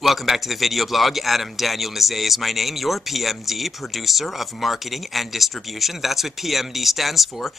Welcome back to the video blog. Adam Daniel Mezei is my name, your PMD, producer of marketing and distribution. That's what PMD stands for.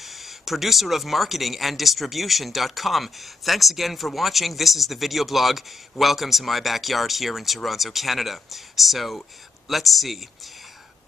Producer of marketing and distribution.com. Thanks again for watching. This is the video blog. Welcome to my backyard here in Toronto, Canada. So, let's see.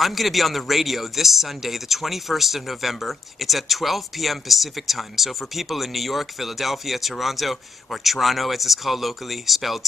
I'm going to be on the radio this Sunday, the 21st of November. It's at 12 p.m. Pacific time. So for people in New York, Philadelphia, Toronto, or Toronto as it's called locally, spelled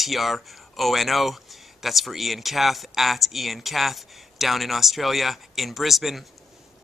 T-R-O-N-O, that's for Ian Cath, at Ian Cath, down in Australia, in Brisbane.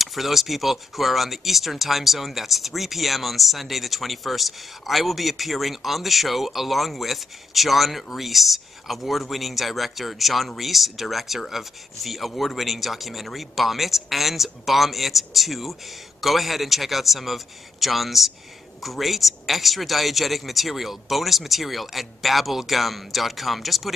For those people who are on the Eastern Time Zone, that's 3 p.m. on Sunday the 21st, I will be appearing on the show along with Jon Reiss, award-winning director Jon Reiss, director of the award-winning documentary Bomb It and Bomb It 2. Go ahead and check out some of Jon's great extra diegetic material, bonus material at babelgum.com. Just put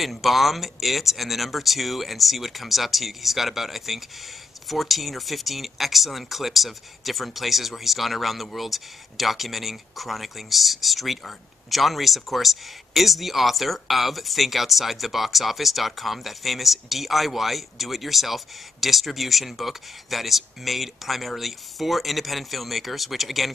in bomb it and the number 2 and see what comes up to you. He's got about, I think, 14 or 15 excellent clips of different places where he's gone around the world documenting, chronicling street art. Jon Reiss, of course, is the author of ThinkOutsideTheBoxOffice.com, that famous DIY, do-it-yourself distribution book that is made primarily for independent filmmakers, which again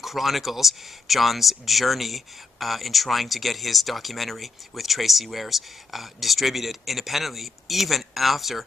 chronicles Jon's journey uh, in trying to get his documentary with Tracy Wares uh, distributed independently, even after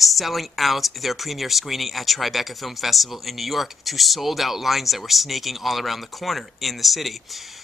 selling out their premiere screening at Tribeca Film Festival in New York to sold out lines that were snaking all around the corner in the city.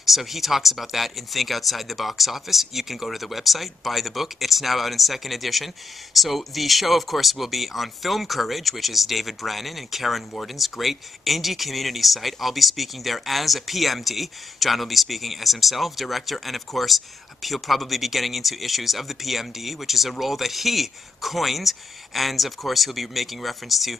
So he talks about that in Think Outside the Box Office. You can go to the website, buy the book. It's now out in second edition. So the show, of course, will be on Film Courage, which is David Branin and Karen Worden's great indie community site. I'll be speaking there as a PMD. Jon will be speaking as himself, director, and of course, he'll probably be getting into issues of the PMD, which is a role that he coined. And of course, he'll be making reference to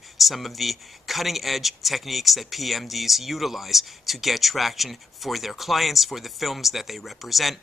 some of the cutting edge techniques that PMDs utilize to get traction for their clients, for the films that they represent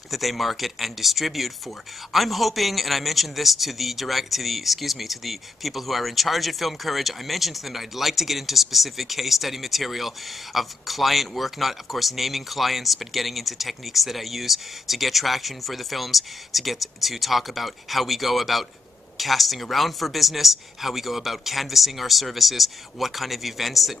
that they market and distribute for. I'm hoping, and I mentioned this to the direct, to the, excuse me, to the people who are in charge at Film Courage, I mentioned to them I'd like to get into specific case study material of client work, not, of course, naming clients, but getting into techniques that I use to get traction for the films, to get to talk about how we go about casting around for business, how we go about canvassing our services, what kind of events that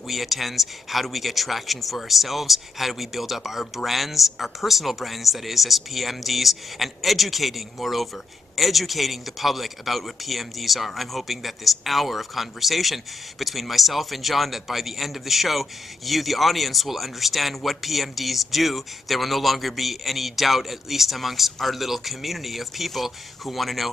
we attend, how do we get traction for ourselves, how do we build up our brands, our personal brands, that is, as PMDs, and educating, moreover, educating the public about what PMDs are. I'm hoping that this hour of conversation between myself and Jon, that by the end of the show, you, the audience, will understand what PMDs do. There will no longer be any doubt, at least amongst our little community of people who want to know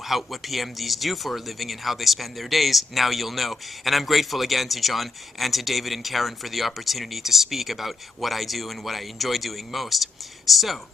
how what PMDs do for a living and how they spend their days. Now you'll know. And I'm grateful again to Jon and to David and Karen for the opportunity to speak about what I do and what I enjoy doing most. So,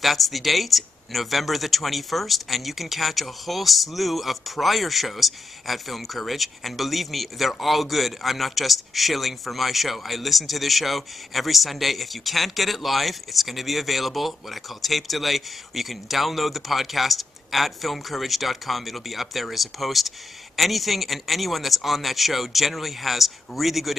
that's the date. November the 21st, and you can catch a whole slew of prior shows at Film Courage, and believe me, they're all good. I'm not just shilling for my show. I listen to this show every Sunday. If you can't get it live, it's going to be available, what I call tape delay, or you can download the podcast at filmcourage.com. It'll be up there as a post. Anything and anyone that's on that show generally has really good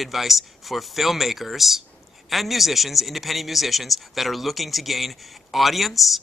advice for filmmakers and musicians, independent musicians, that are looking to gain audience,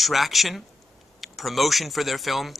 traction, promotion for their film,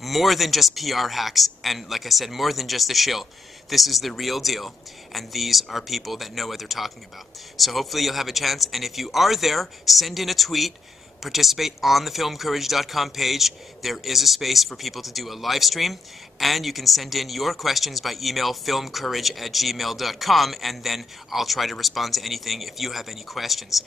more than just PR hacks, and like I said, more than just a shill. This is the real deal, and these are people that know what they're talking about. So hopefully you'll have a chance, and if you are there, send in a tweet, participate on the filmcourage.com page. There is a space for people to do a live stream, and you can send in your questions by email filmcourage at gmail.com, and then I'll try to respond to anything if you have any questions.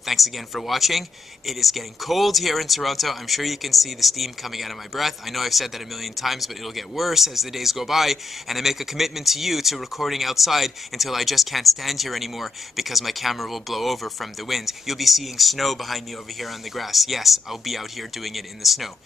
Thanks again for watching. It is getting cold here in Toronto. I'm sure you can see the steam coming out of my breath. I know I've said that a million times, but it'll get worse as the days go by, and I make a commitment to you to recording outside until I just can't stand here anymore because my camera will blow over from the wind. You'll be seeing snow behind me over here on the grass. Yes, I'll be out here doing it in the snow.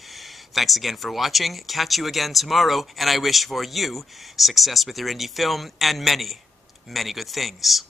Thanks again for watching. Catch you again tomorrow, and I wish for you success with your indie film and many, many good things.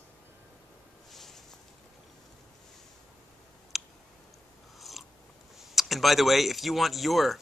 And by the way, if you want your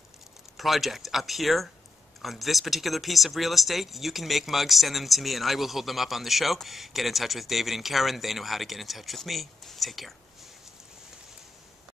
project up here on this particular piece of real estate, you can make mugs, send them to me, and I will hold them up on the show. Get in touch with David and Karen. They know how to get in touch with me. Take care.